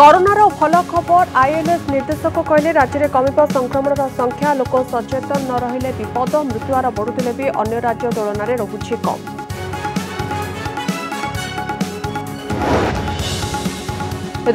କରୋନାର ଭଲ ଖବର ଆଇଏଲ୍ଏସ୍ ନିର୍ଦ୍ଦେଶକ କହିଲେ ରାଜ୍ୟରେ କମିବ ସଂକ୍ରମଣର ସଂଖ୍ୟା ଲୋକ ସଚେତନ ନ ରହିଲେ ବିପଦ ମୃତ୍ୟୁହାର ବଢ଼ୁଥିଲେ ବି ଅନ୍ୟ ରାଜ୍ୟ ତୁଳନାରେ ରହୁଛି କମ୍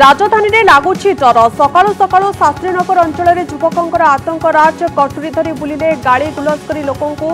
ରାଜଧାନୀରେ ଲାଗୁଛି ଜ୍ୱର ସକାଳୁ ସକାଳୁ ଶାସ୍ତ୍ରୀନଗର ଅଞ୍ଚଳରେ ଯୁବକଙ୍କର ଆତଙ୍କ ରାଜ କଟୁରୀ ଧରି ବୁଲିଲେ ଗାଳି ଗୁଲଜ କରି ଲୋକଙ୍କୁ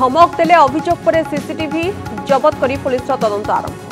ଧମକ ଦେଲେ ଅଭିଯୋଗ ପରେ ସିସିଟିଭି ଜବତ କରି ପୁଲିସର ତଦନ୍ତ ଆରମ୍ଭ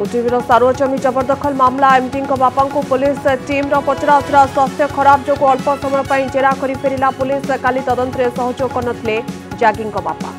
उजीवीर सारुअमी जबरदखल मामला एमडी बापा को पुलिस टीम पचराउरा स्वास्थ्य खराब जो अल्प समय पर जेरा कर फेरला पुलिस का तदंतरे सहयोग कर जगी बापा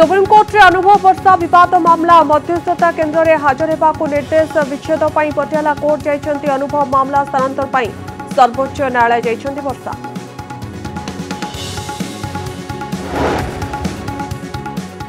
सुप्रीमकोर्टे अनुभव वर्षा बिवाद मामला मध्यस्थता केन्द्र में हाजर होगा निर्देश विच्छेद पटियाला कोर्ट जाभव मामला स्थानातर सर्वोच्च न्यायालय जाइंट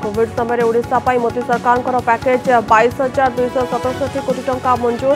covid সমরে ওড়িশা পাই মোতি সরকারকৰ পেকেজ 22267 কোটি টকা মঞ্জুর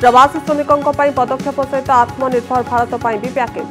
প্ৰবাস শ্রমিককক পাই পদক্ষেপৰ সৈতে আত্মনিৰ্ভৰ ভাৰত পাই পেকেজ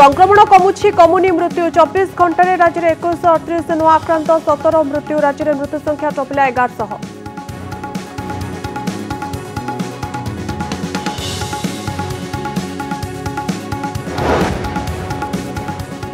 সংক্ৰমণ কমুচি কমি নি মৃত্যু 24 ঘণ্টাৰে ৰাজ্যৰ 2138 নৱ আক্রান্ত 17 মৃত্যু ৰাজ্যৰ মৃত্যু সংখ্যা টপলা 1100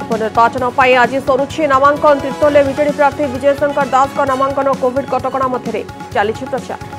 उपनिर्वाचन पर आज सरु नामांकन तीर्तले विजे प्रार्थी विजय शंकर दास नामांकन कोविड कटक चली प्रचार